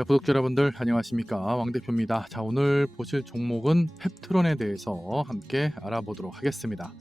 자, 구독자 여러분들 안녕하십니까 왕 대표입니다. 자 오늘 보실 종목은 펩트론에 대해서 함께 알아보도록 하겠습니다.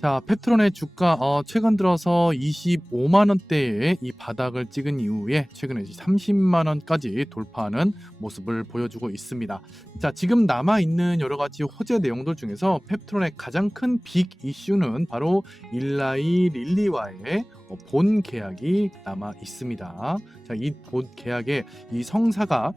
자 펩트론의 주가 어, 최근 들어서 25만 원대의 이 바닥을 찍은 이후에 최근에 30만 원까지 돌파하는 모습을 보여주고 있습니다. 자 지금 남아 있는 여러 가지 호재 내용들 중에서 펩트론의 가장 큰 빅 이슈는 바로 일라이 릴리와의 어, 본 계약이 남아 있습니다. 자, 이 본 계약의 이 성사가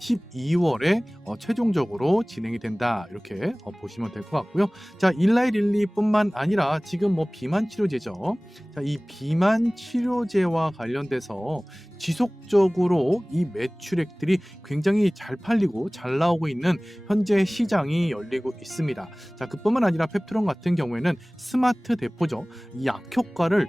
12월에 어, 최종적으로 진행이 된다 이렇게 어, 보시면 될 것 같고요. 자, 일라이 릴리뿐만 아니라 지금 뭐 비만 치료제죠. 자, 이 비만 치료제와 관련돼서 지속적으로 이 매출액들이 굉장히 잘 팔리고 잘 나오고 있는 현재 시장이 열리고 있습니다. 자, 그뿐만 아니라 펩트론 같은 경우에는 스마트 대포죠. 이 약효과를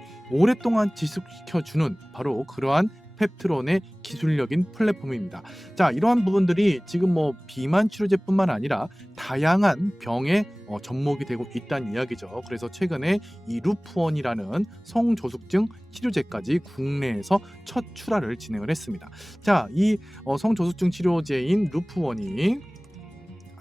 오랫동안 지속시켜주는 바로 그러한 펩트론의 기술력인 플랫폼입니다. 자, 이러한 부분들이 지금 뭐 비만 치료제뿐만 아니라 다양한 병에 어, 접목이 되고 있다는 이야기죠. 그래서 최근에 이 루프원이라는 성조숙증 치료제까지 국내에서 첫 출하를 진행을 했습니다. 자, 이 어, 성조숙증 치료제인 루프원이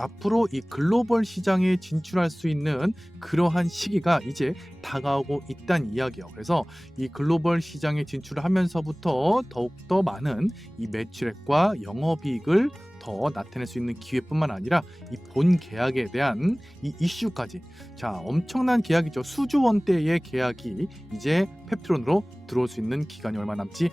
앞으로 이 글로벌 시장에 진출할 수 있는 그러한 시기가 이제 다가오고 있다는 이야기요. 그래서 이 글로벌 시장에 진출을 하면서부터 더욱더 많은 이 매출액과 영업이익을 더 나타낼 수 있는 기회뿐만 아니라 이 본 계약에 대한 이 이슈까지 자 엄청난 계약이죠 수조 원대의 계약이 이제 펩트론으로 들어올 수 있는 기간이 얼마 남지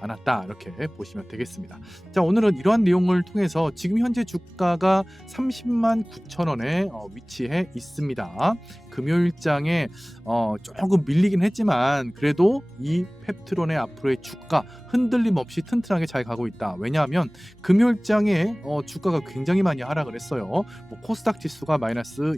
않았다. 이렇게 보시면 되겠습니다. 자 오늘은 이러한 내용을 통해서 지금 현재 주가가 30만 9천 원에 어, 위치해 있습니다. 금요일장에 어, 조금 밀리긴 했지만 그래도 이 펩트론의 앞으로의 주가 흔들림 없이 튼튼하게 잘 가고 있다. 왜냐하면 금요일장에 어, 주가가 굉장히 많이 하락을 했어요. 뭐 코스닥 지수가 마이너스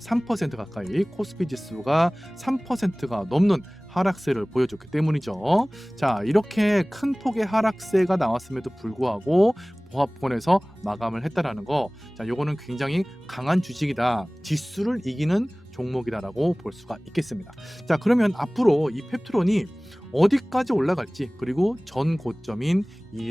2.3% 가까이, 코스피 지수가 3%가 넘는 하락세를 보여줬기 때문이죠. 자, 이렇게 큰 폭의 하락세가 나왔음에도 불구하고 보합권에서 마감을 했다라는 거. 자, 요거는 굉장히 강한 주식이다. 지수를 이기는 종목이다라고 볼 수가 있겠습니다. 자, 그러면 앞으로 이 펩트론이 어디까지 올라갈지 그리고 전 고점인 이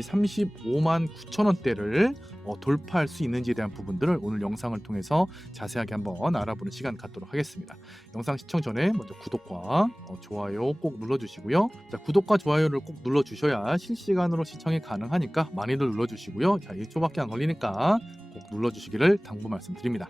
35만 9천 원대를 어, 돌파할 수 있는지에 대한 부분들을 오늘 영상을 통해서 자세하게 한번 알아보는 시간 갖도록 하겠습니다. 영상 시청 전에 먼저 구독과 어, 좋아요 꼭 눌러주시고요. 자, 구독과 좋아요를 꼭 눌러주셔야 실시간으로 시청이 가능하니까 많이들 눌러주시고요. 자, 1초밖에 안 걸리니까 꼭 눌러주시기를 당부 말씀드립니다.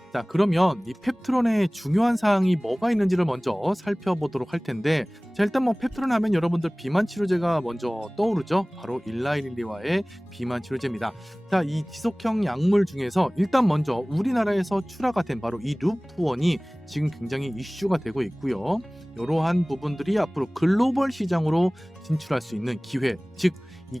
자 그러면 이 펩트론의 중요한 사항이 뭐가 있는지를 먼저 살펴보도록 할 텐데 자 일단 뭐 펩트론 하면 여러분들 비만 치료제가 먼저 떠오르죠? 바로 일라이릴리와의 비만 치료제입니다. 자 이 지속형 약물 중에서 일단 먼저 우리나라에서 출하가 된 바로 이 루프원이 지금 굉장히 이슈가 되고 있고요. 이러한 부분들이 앞으로 글로벌 시장으로 진출할 수 있는 기회 즉 이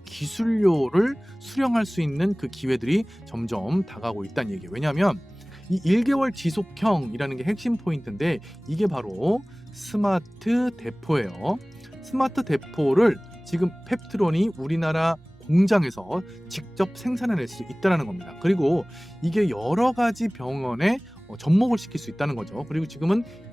기술료를 수령할 수 있는 그 기회들이 점점 다가오고 있다는 얘기예요. 왜냐하면 이 1개월 지속형이라는 게 핵심 포인트인데 이게 바로 스마트 대포예요. 스마트 대포를 지금 펩트론이 우리나라 공장에서 직접 생산해낼 수 있다는 겁니다. 그리고 이게 여러 가지 병원에 어, 접목을 시킬 수 있다는 거죠. 그리고 지금은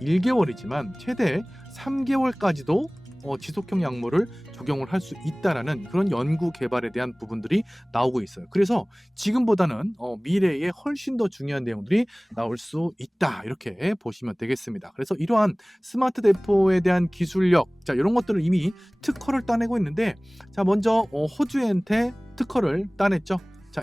1개월이지만 최대 3개월까지도 어, 지속형 약물을 적용을 할 수 있다라는 그런 연구 개발에 대한 부분들이 나오고 있어요. 그래서 지금보다는 어, 미래에 훨씬 더 중요한 내용들이 나올 수 있다 이렇게 보시면 되겠습니다. 그래서 이러한 스마트 대포에 대한 기술력, 자 이런 것들을 이미 특허를 따내고 있는데, 자 먼저 어, 호주한테 특허를 따냈죠. 자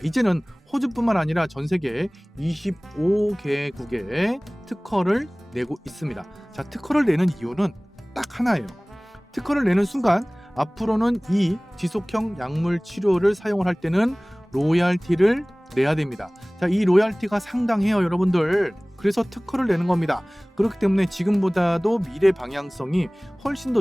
이제는 호주뿐만 아니라 전 세계 25개국에 특허를 내고 있습니다. 자 특허를 내는 이유는 딱 하나예요. 특허를 내는 순간 앞으로는 이 지속형 약물 치료를 사용을 할 때는 로얄티를 내야 됩니다. 자, 이 로얄티가 상당해요, 여러분들. 그래서 특허를 내는 겁니다. 그렇기 때문에 지금보다도 미래 방향성이 훨씬 더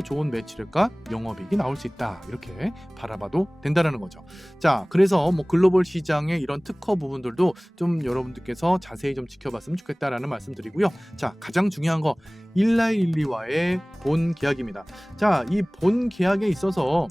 좋은 매출액과 영업이익이 나올 수 있다. 이렇게 바라봐도 된다는 거죠. 자, 그래서 뭐 글로벌 시장의 이런 특허 부분들도 좀 여러분들께서 자세히 좀 지켜봤으면 좋겠다라는 말씀드리고요. 자, 가장 중요한 거 일라일리와의 본 계약입니다. 자, 이 본 계약에 있어서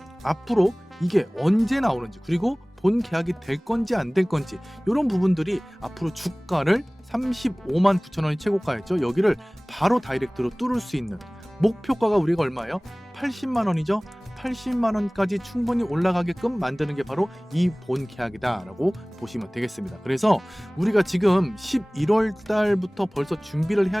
앞으로 이게 언제 나오는지 그리고 본 계약이 될 건지 안 될 건지 이런 부분들이 앞으로 주가를 35만 9천 원이 최고가였죠. 여기를 바로 다이렉트로 뚫을 수 있는 목표가가 우리가 얼마예요? 80만 원이죠. 80만 원까지 충분히 올라가게끔 만드는 게 바로 이 본 계약이다라고 보시면 되겠습니다. 그래서 우리가 지금 11월 달부터 벌써 준비를 해야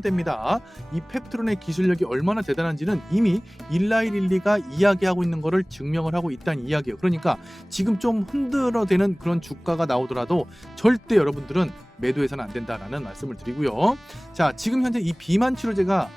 됩니다. 이 펩트론의 기술력이 얼마나 대단한지는 이미 일라이릴리가 이야기하고 있는 것을 증명을 하고 있다는 이야기예요. 그러니까 지금 좀 흔들어대는 그런 주가가 나오더라도 절대 여러분들은 매도해서는 안 된다라는 말씀을 드리고요. 자, 지금 현재 이 비만 치료제가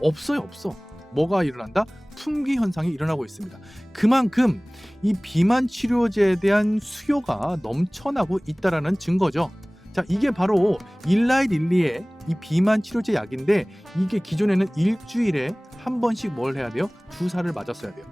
없어요, 없어. 뭐가 일어난다? 품귀 현상이 일어나고 있습니다. 그만큼 이 비만 치료제에 대한 수요가 넘쳐나고 있다라는 증거죠. 자, 이게 바로 일라이릴리의 이 비만 치료제 약인데 이게 기존에는 일주일에 한 번씩 뭘 해야 돼요? 주사를 맞았어야 돼요.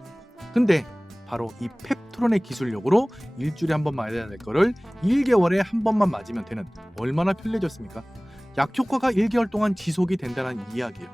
근데 바로 이 펩트론의 기술력으로 일주일에 한 번 맞아야 될 거를 1개월에 한 번만 맞으면 되는 얼마나 편리해졌습니까? 약 효과가 1개월 동안 지속이 된다는 이야기예요.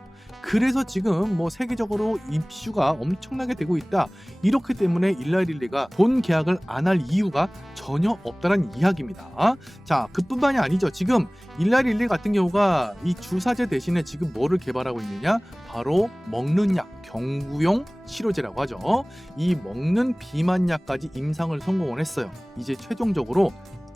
그래서 지금 뭐 세계적으로 입슈가 엄청나게 되고 있다. 이렇기 때문에 일라릴리가 본 계약을 안 할 이유가 전혀 없다는 이야기입니다. 자, 그뿐만이 아니죠. 지금 일라릴리 같은 경우가 이 주사제 대신에 지금 뭐를 개발하고 있느냐? 바로 먹는 약, 경구용 치료제라고 하죠. 이 먹는 비만약까지 임상을 성공을 했어요. 이제 최종적으로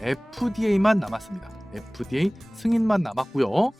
FDA만 남았습니다. FDA 승인만 남았고요.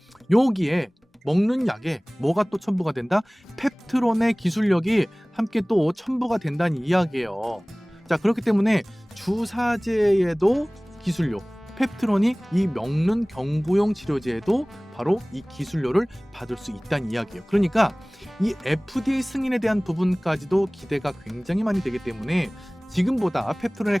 여기에 먹는 약에 뭐가 또 첨부가 된다? 펩트론의 기술력이 함께 또 첨부가 된다는 이야기예요. 자 그렇기 때문에 주사제에도 기술력, 펩트론이 이 먹는 경구용 치료제에도 바로 이 기술료를 받을 수 있다는 이야기예요. 그러니까 이 FDA 승인에 대한 부분까지도 기대가 굉장히 많이 되기 때문에 지금보다 펩트론의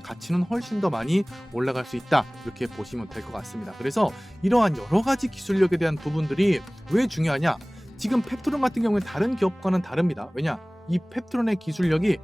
가치는 훨씬 더 많이 올라갈 수 있다 이렇게 보시면 될 것 같습니다. 그래서 이러한 여러 가지 기술력에 대한 부분들이 왜 중요하냐? 지금 펩트론 같은 경우에 다른 기업과는 다릅니다. 왜냐? 이 펩트론의 기술력이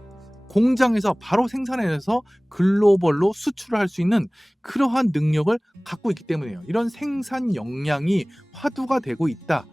공장에서 바로 생산해서 글로벌로 수출을 할 수 있는 그러한 능력을 갖고 있기 때문에요. 이런 생산 역량이 화두가 되고 있다.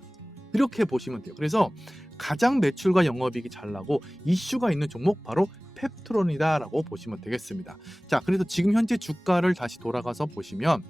이렇게 보시면 돼요. 그래서 가장 매출과 영업이익이 잘 나고 이슈가 있는 종목 바로 펩트론이다라고 보시면 되겠습니다. 자, 그래서 지금 현재 주가를 다시 돌아가서 보시면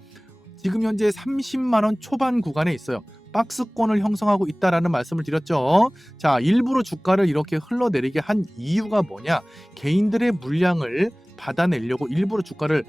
지금 현재 30만 원 초반 구간에 있어요. 박스권을 형성하고 있다라는 말씀을 드렸죠. 자, 일부러 주가를 이렇게 흘러내리게 한 이유가 뭐냐? 개인들의 물량을 받아내려고 일부러 주가를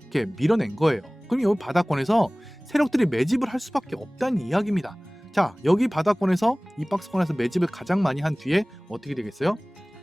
이렇게 밀어낸 거예요. 그럼 이 바닥권에서 세력들이 매집을 할 수밖에 없다는 이야기입니다. 자, 여기 바닥권에서 이 박스권에서 매집을 가장 많이 한 뒤에 어떻게 되겠어요?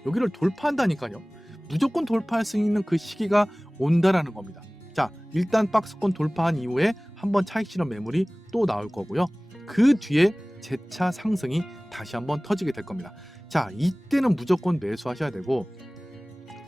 여기를 돌파한다니까요. 무조건 돌파할 수 있는 그 시기가 온다라는 겁니다. 자, 일단 박스권 돌파한 이후에 한번 차익 실현 매물이 또 나올 거고요. 그 뒤에 재차 상승이 다시 한번 터지게 될 겁니다. 자, 이때는 무조건 매수하셔야 되고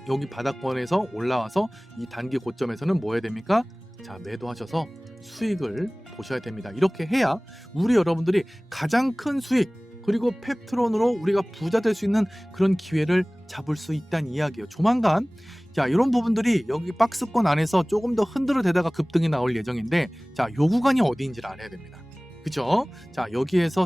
여기 바닥권에서 올라와서 이 단기 고점에서는 뭐 해야 됩니까? 자, 매도하셔서 수익을 보셔야 됩니다. 이렇게 해야 우리 여러분들이 가장 큰 수익 그리고 펩트론으로 우리가 부자 될 수 있는 그런 기회를 잡을 수 있다는 이야기예요. 조만간 자 이런 부분들이 여기 박스권 안에서 조금 더 흔들어 대다가 급등이 나올 예정인데 자요 구간이 어디인지를 알아야 됩니다. 그죠? 자 여기에서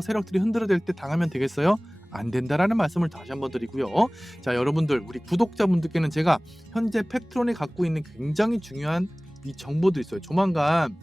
세력들이 흔들어 댈 때 당하면 되겠어요? 안 된다라는 말씀을 다시 한번 드리고요. 자 여러분들 우리 구독자분들께는 제가 현재 펩트론이 갖고 있는 굉장히 중요한 이 정보도 있어요. 조만간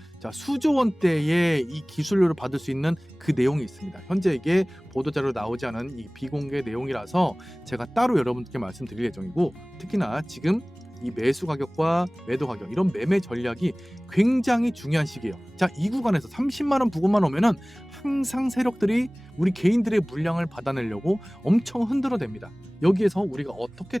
자 수조 원대의 이 기술료를 받을 수 있는 그 내용이 있습니다. 현재 이게 보도자료 나오지 않은 이 비공개 내용이라서 제가 따로 여러분들께 말씀드릴 예정이고 특히나 지금 이 매수 가격과 매도 가격 이런 매매 전략이 굉장히 중요한 시기예요. 자, 이 구간에서 30만 원 부근만 오면은 항상 세력들이 우리 개인들의 물량을 받아내려고 엄청 흔들어 댑니다. 여기에서 우리가 어떻게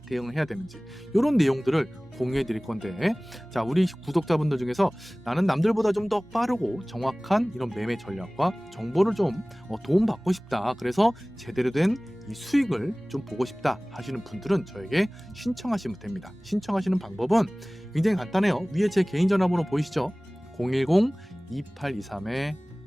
대응을 해야 되는지 이런 내용들을 공유해 드릴 건데 자, 우리 구독자분들 중에서 나는 남들보다 좀 더 빠르고 정확한 이런 매매 전략과 정보를 좀 어, 도움 받고 싶다. 그래서 제대로 된 이 수익을 좀 보고 싶다 하시는 분들은 저에게 신청하시면 됩니다. 신청하시는 방법은 굉장히 간단해요. 위에 제 개인 전화번호 보이시죠?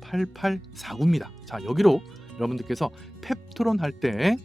010-2823-8849입니다. 자, 여기로 여러분들께서 펩트론 할 때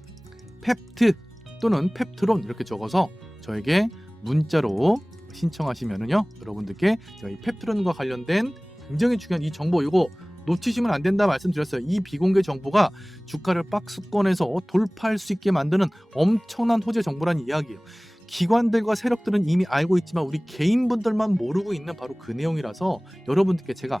펩트 또는 펩트론 이렇게 적어서 저에게 문자로 신청하시면은요 여러분들께 저희 펩트론과 관련된 굉장히 중요한 이 정보 이거 놓치시면 안 된다 말씀드렸어요. 이 비공개 정보가 주가를 박스권에서 돌파할 수 있게 만드는 엄청난 호재 정보란 이야기예요. 기관들과 세력들은 이미 알고 있지만 우리 개인분들만 모르고 있는 바로 그 내용이라서 여러분들께 제가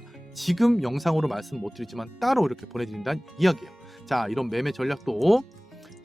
지금 영상으로 말씀 못 드리지만 따로 이렇게 보내드린다는 이야기예요. 자, 이런 매매 전략도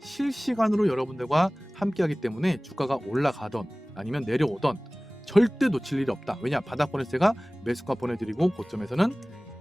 실시간으로 여러분들과 함께하기 때문에 주가가 올라가던 아니면 내려오던 절대 놓칠 일이 없다. 왜냐 바닥권에서 제가 매수가 보내드리고 고점에서는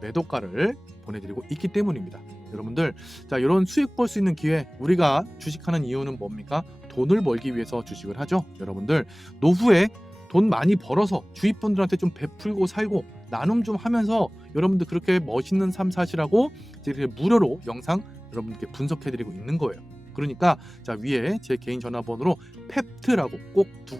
매도가를 보내드리고 있기 때문입니다. 여러분들 자 이런 수익 벌수 있는 기회 우리가 주식하는 이유는 뭡니까? 돈을 벌기 위해서 주식을 하죠. 여러분들 노후에 돈 많이 벌어서 주위 분들한테 좀 베풀고 살고 나눔 좀 하면서 여러분들 그렇게 멋있는 삶 사시라고 이렇게 무료로 영상 여러분들께 분석해드리고 있는 거예요. 그러니까 자 위에 제 개인 전화번호로 펩트라고 꼭 두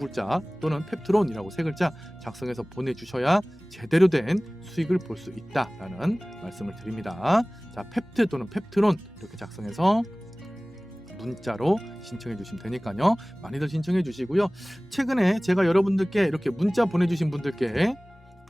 글자 또는 펩트론이라고 세 글자 작성해서 보내주셔야 제대로 된 수익을 볼 수 있다라는 말씀을 드립니다. 자 펩트 또는 펩트론 이렇게 작성해서 문자로 신청해 주시면 되니까요. 많이들 신청해 주시고요. 최근에 제가 여러분들께 이렇게 문자 보내주신 분들께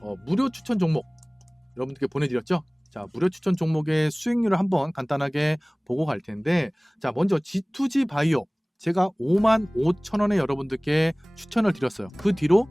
어, 무료 추천 종목 여러분들께 보내드렸죠. 자 무료 추천 종목의 수익률을 한번 간단하게 보고 갈 텐데 자 먼저 G2G 바이오 제가 5만 5천 원에 여러분들께 추천을 드렸어요. 그 뒤로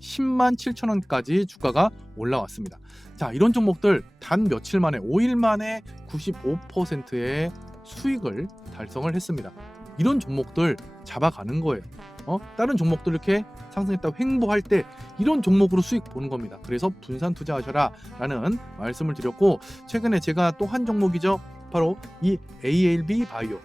10만 7천 원까지 주가가 올라왔습니다. 자 이런 종목들 단 며칠 만에 5일 만에 95%의 수익을 달성을 했습니다. 이런 종목들 잡아가는 거예요. 어? 다른 종목들 이렇게 상승했다고 횡보할 때 이런 종목으로 수익 보는 겁니다. 그래서 분산 투자하셔라 라는 말씀을 드렸고 최근에 제가 또 한 종목이죠. 바로 이 ALB 바이오,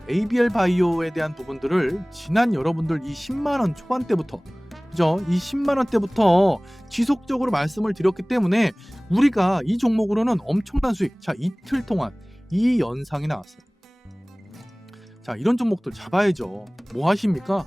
ABL 바이오에 대한 부분들을 지난 여러분들 이 10만 원 초반대부터 그죠? 이 10만 원대부터 지속적으로 말씀을 드렸기 때문에 우리가 이 종목으로는 엄청난 수익. 자, 이틀 동안 이 연상이 나왔어요. 자, 이런 종목들 잡아야죠. 뭐 하십니까?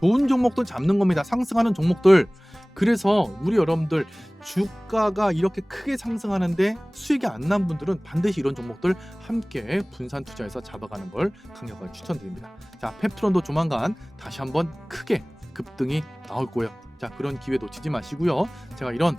좋은 종목들 잡는 겁니다. 상승하는 종목들. 그래서 우리 여러분들 주가가 이렇게 크게 상승하는데 수익이 안 난 분들은 반드시 이런 종목들 함께 분산 투자해서 잡아가는 걸 강력하게 추천드립니다. 자, 펩트론도 조만간 다시 한번 크게 급등이 나올 거예요. 자, 그런 기회 놓치지 마시고요. 제가 이런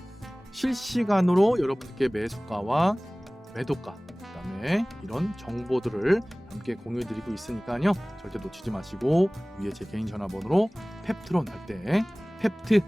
실시간으로 여러분들께 매수가와 매도가 그 다음에 이런 정보들을 함께 공유드리고 있으니까요. 절대 놓치지 마시고 위에 제 개인 전화번호로 펩트론 할 때 펩트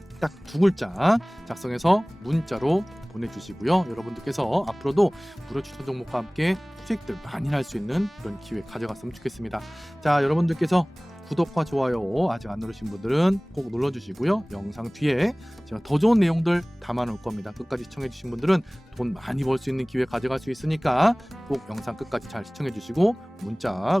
딱 두 글자 작성해서 문자로 보내주시고요. 여러분들께서 앞으로도 무료 추천 종목과 함께 수익들 많이 날 수 있는 그런 기회 가져갔으면 좋겠습니다. 자, 여러분들께서 구독과 좋아요 아직 안 누르신 분들은 꼭 눌러주시고요. 영상 뒤에 제가 더 좋은 내용들 담아놓을 겁니다. 끝까지 시청해주신 분들은 돈 많이 벌 수 있는 기회 가져갈 수 있으니까 꼭 영상 끝까지 잘 시청해주시고 문자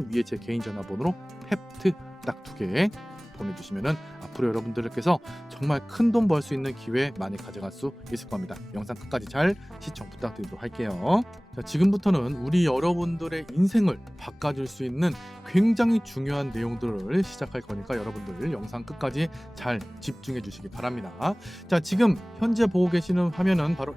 위에 제 개인 전화번호로 펩트 딱 두 개 보내주시면은 앞으로 여러분들께서 정말 큰 돈 벌 수 있는 기회 많이 가져갈 수 있을 겁니다. 영상 끝까지 잘 시청 부탁드리도록 할게요. 자, 지금부터는 우리 여러분들의 인생을 바꿔줄 수 있는 굉장히 중요한 내용들을 시작할 거니까 여러분들 영상 끝까지 잘 집중해 주시기 바랍니다. 자, 지금 현재 보고 계시는 화면은 바로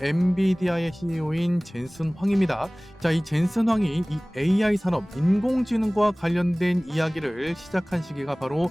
엔비디아의 CEO인 젠슨 황입니다. 자, 이 젠슨 황이 이 AI 산업, 인공지능과 관련된 이야기를 시작한 시기가 바로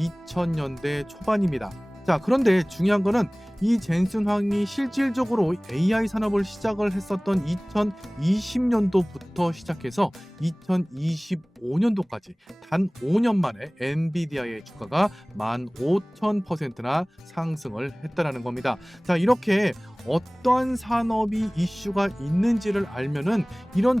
2000년대 초반입니다. 자, 그런데 중요한 거는 이 젠슨 황이 실질적으로 AI 산업을 시작을 했었던 2020년도부터 시작해서 2025년도까지 단 5년 만에 엔비디아의 주가가 15,000%나 상승을 했다라는 겁니다. 자, 이렇게 어떠한 산업이 이슈가 있는지를 알면은 이런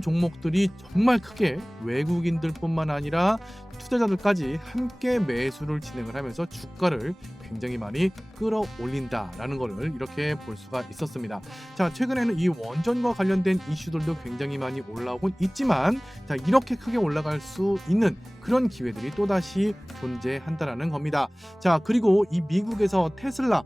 종목들이 정말 크게 외국인들뿐만 아니라 투자자들까지 함께 매수를 진행을 하면서 주가를 굉장히 많이 끌어올린다라는 것을 이렇게 볼 수가 있었습니다. 자, 최근에는 이 원전과 관련된 이슈들도 굉장히 많이 올라오고 있지만 자, 이렇게 크게 올라갈 수 있는 그런 기회들이 또다시 존재한다라는 겁니다. 자, 그리고 이 미국에서 테슬라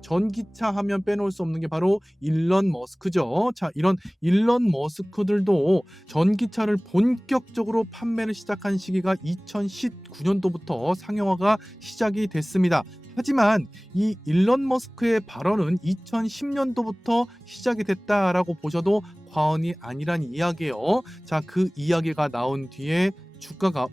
전기차 하면 빼놓을 수 없는 게 바로 일론 머스크죠. 자, 이런 일론 머스크들도 전기차를 본격적으로 판매를 시작한 시기가 2019년도부터 상용화가 시작이 됐습니다. 하지만 이 일론 머스크의 발언은 2010년도부터 시작이 됐다라고 보셔도 과언이 아니란 이야기예요. 자, 그 이야기가 나온 뒤에 주가가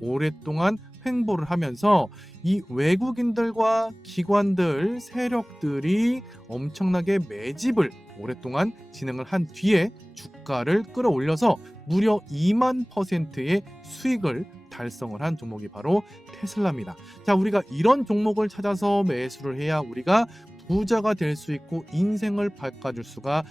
오랫동안 횡보를 하면서 이 외국인들과 기관들 세력들이 엄청나게 매집을 오랫동안 진행을 한 뒤에 주가를 끌어올려서 무려 2만 퍼센트의 수익을 달성을 한 종목이 바로 테슬라입니다. 자, 우리가 이런 종목을 찾아서 매수를 해야 우리가 부자가 될 수 있고 인생을 바꿔줄 수가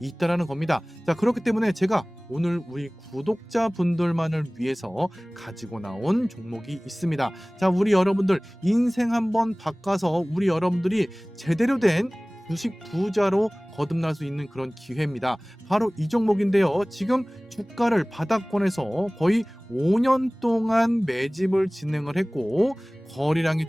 있다라는 겁니다. 자 그렇기 때문에 제가 오늘 우리 구독자 분들만을 위해서 가지고 나온 종목이 있습니다. 자 우리 여러분들 인생 한번 바꿔서 우리 여러분들이 제대로 된 주식 부자로 거듭날 수 있는 그런 기회입니다. 바로 이 종목인데요. 지금 주가를 바닥권에서 거의 5년 동안 매집을 진행을 했고 거래량이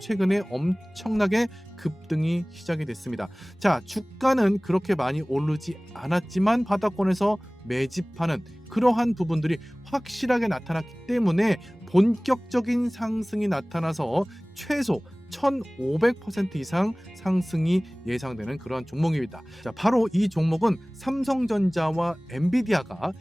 최근에 엄청나게 급등이 시작이 됐습니다. 자, 주가는 그렇게 많이 오르지 않았지만 바닥권에서 매집하는 그러한 부분들이 확실하게 나타났기 때문에 본격적인 상승이 나타나서 최소 1,500% 이상 상승이 예상되는 그러한 종목입니다. 자, 바로 이 종목은 삼성전자와 엔비디아가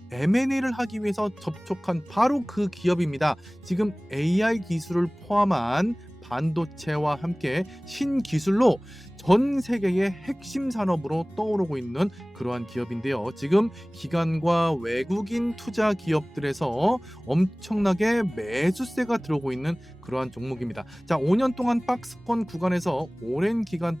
M&A를 하기 위해서 접촉한 바로 그 기업입니다. 지금 AI 기술을 포함한 반도체와 함께 신기술로 전 세계의 핵심 산업으로 떠오르고 있는 그러한 기업인데요. 지금 기관과 외국인 투자 기업들에서 엄청나게 매수세가 들어오고 있는 그러한 종목입니다. 자, 5년 동안 박스권 구간에서 오랜 기간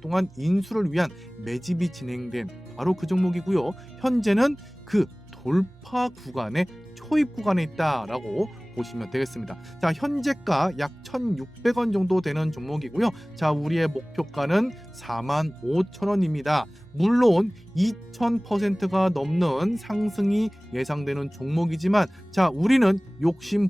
동안 인수를 위한 매집이 진행된 바로 그 종목이고요. 현재는 그 돌파 구간에 초입 구간에 있다라고 보시면 되겠습니다. 자, 현재가 약 1,600원 정도 되는 종목이고요. 자, 우리의 목표가는 45,000원입니다. 물론 2,000%가 넘는 상승이 예상되는 종목이지만 자, 우리는 욕심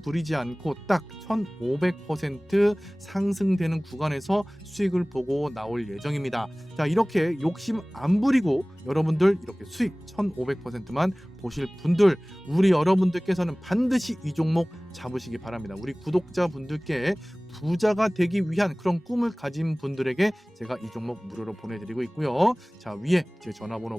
부리지 않고 딱 1,500% 상승되는 구간에서 수익을 보고 나올 예정입니다. 자, 이렇게 욕심 안 부리고 여러분들 이렇게 수익 1,500%만 보실 분들 우리 여러분들께서는 반드시 이 종목 잡으시기 바랍니다. 우리 구독자분들께 부자가 되기 위한 그런 꿈을 가진 분들에게 제가 이 종목 무료로 보내드리고 있고요. 자 위에 제 전화번호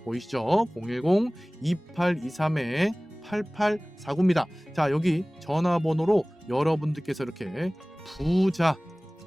보이시죠? 010-2823에 8849입니다. 자 여기 전화번호로 여러분들께서 이렇게 부자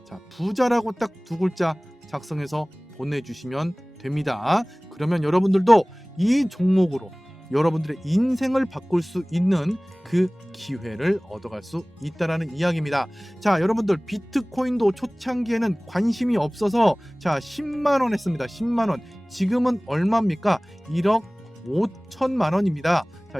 자 부자라고 딱 두 글자 작성해서 보내주시면 됩니다. 그러면 여러분들도 이 종목으로 여러분들의 인생을 바꿀 수 있는 그 기회를 얻어갈 수 있다라는 이야기입니다. 자, 여러분들 비트코인도 초창기에는 관심이 없어서 자 10만 원 했습니다. 10만 원. 지금은 얼마입니까? 1억 5천만 원입니다. 자,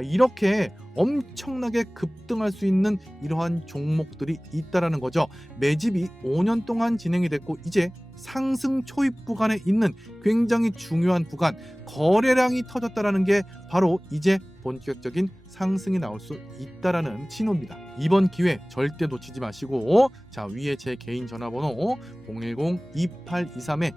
이렇게 엄청나게 급등할 수 있는 이러한 종목들이 있다라는 거죠. 매집이 5년 동안 진행이 됐고 이제 상승 초입 구간에 있는 굉장히 중요한 구간 거래량이 터졌다라는 게 바로 이제 본격적인 상승이 나올 수 있다라는 신호입니다. 이번 기회 절대 놓치지 마시고 자 위에 제 개인 전화번호 010-2823에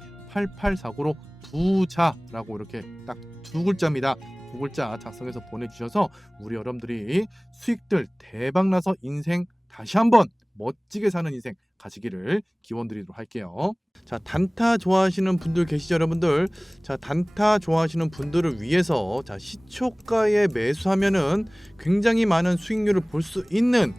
8849로 부자라고 이렇게 딱 두 글자입니다. 두 글자 작성해서 보내주셔서 우리 여러분들이 수익들 대박 나서 인생 다시 한번 멋지게 사는 인생 가시기를 기원드리도록 할게요. 자 단타 좋아하시는 분들 계시죠 여러분들 자 단타 좋아하시는 분들을 위해서 자 시초가에 매수하면은 굉장히 많은 수익률을 볼 수 있는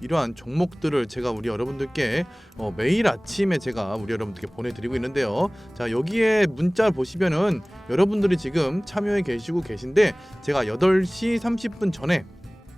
이러한 종목들을 제가 우리 여러분들께 어, 매일 아침에 제가 우리 여러분들께 보내드리고 있는데요 자 여기에 문자 보시면은 여러분들이 지금 참여해 계시고 계신데 제가 8시 30분 전에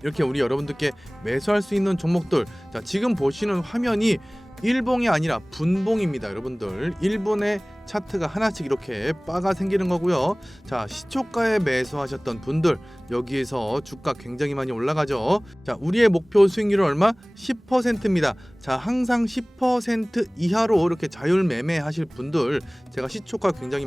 이렇게 우리 여러분들께 매수할 수 있는 종목들 자 지금 보시는 화면이 일봉이 아니라 분봉입니다 여러분들. 1분의 차트가 하나씩 이렇게 바가 생기는 거고요. 자 시초가에 매수하셨던 분들 여기에서 주가 굉장히 많이 올라가죠. 자 우리의 목표 수익률은 얼마? 10%입니다. 자 항상 10% 이하로 이렇게 자율 매매 하실 분들 제가 시초가 굉장히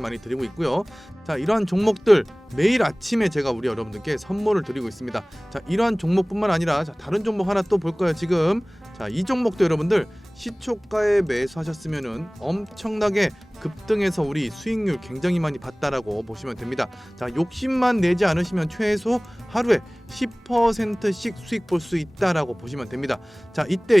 많이 드리고 있고요. 자 이러한 종목들 매일 아침에 제가 우리 여러분들께 선물을 드리고 있습니다. 자 이러한 종목뿐만 아니라 자, 다른 종목 하나 또 볼 거예요 지금? 자 이 종목도 여러분들 시초가에 매수하셨으면은 엄청나게 급등해서 우리 수익률 굉장히 많이 봤다라고 보시면 됩니다. 자, 욕심만 내지 않으시면 최소 하루에 10%씩 수익 볼 수 있다라고 보시면 됩니다. 자, 이때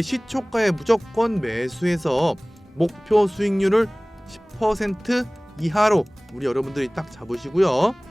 시초가에 무조건 매수해서 목표 수익률을 10% 이하로 우리 여러분들이 딱 잡으시고요.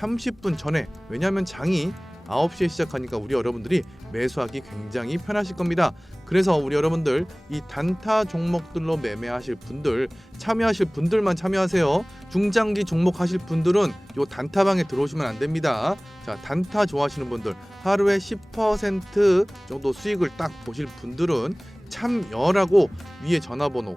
30분 전에 왜냐하면 장이 9시에 시작하니까 우리 여러분들이 매수하기 굉장히 편하실 겁니다. 그래서 우리 여러분들 이 단타 종목들로 매매하실 분들 참여하실 분들만 참여하세요. 중장기 종목 하실 분들은 요 단타방에 들어오시면 안 됩니다. 자, 단타 좋아하시는 분들 하루에 10% 정도 수익을 딱 보실 분들은 참여라고 위에 전화번호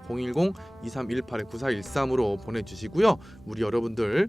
010-2318-9413으로 보내주시고요. 우리 여러분들